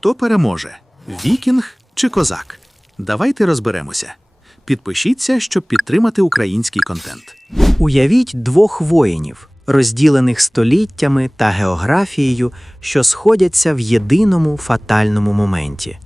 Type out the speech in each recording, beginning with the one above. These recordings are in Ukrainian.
Хто переможе? Вікінг чи козак? Давайте розберемося. Підпишіться, щоб підтримати український контент. Уявіть двох воїнів, розділених століттями та географією, що сходяться в єдиному фатальному моменті.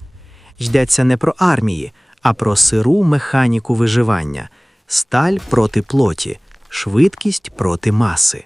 Йдеться не про армії, а про сиру механіку виживання, сталь проти плоті, швидкість проти маси.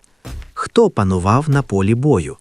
Хто панував на полі бою?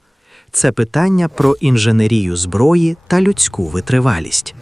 Це питання про інженерію зброї та людську витривалість.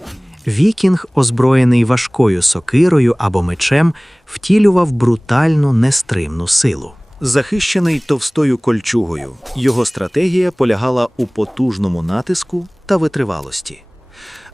Вікінг, озброєний важкою сокирою або мечем, втілював брутальну нестримну силу. Захищений товстою кольчугою, його стратегія полягала у потужному натиску та витривалості.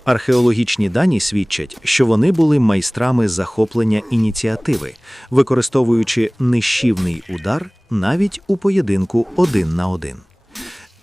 Археологічні дані свідчать, що вони були майстрами захоплення ініціативи, використовуючи нищівний удар навіть у поєдинку один на один.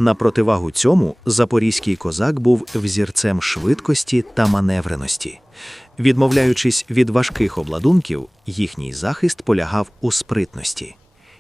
На противагу цьому запорізький козак був взірцем швидкості та маневреності. Відмовляючись від важких обладунків, їхній захист полягав у спритності.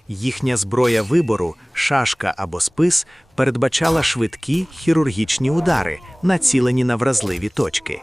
Їхня зброя вибору, шашка або спис, передбачала швидкі хірургічні удари, націлені на вразливі точки.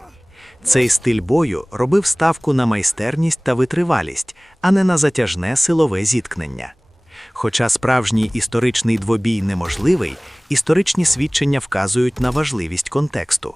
Цей стиль бою робив ставку на майстерність та витривалість, а не на затяжне силове зіткнення. Хоча справжній історичний двобій неможливий, історичні свідчення вказують на важливість контексту.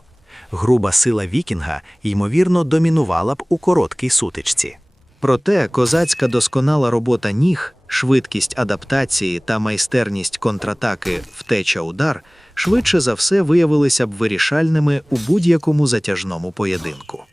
Груба сила вікінга, ймовірно, домінувала б у короткій сутичці. Проте козацька досконала робота ніг, швидкість адаптації та майстерність контратаки втеча-удар швидше за все виявилися б вирішальними у будь-якому затяжному поєдинку.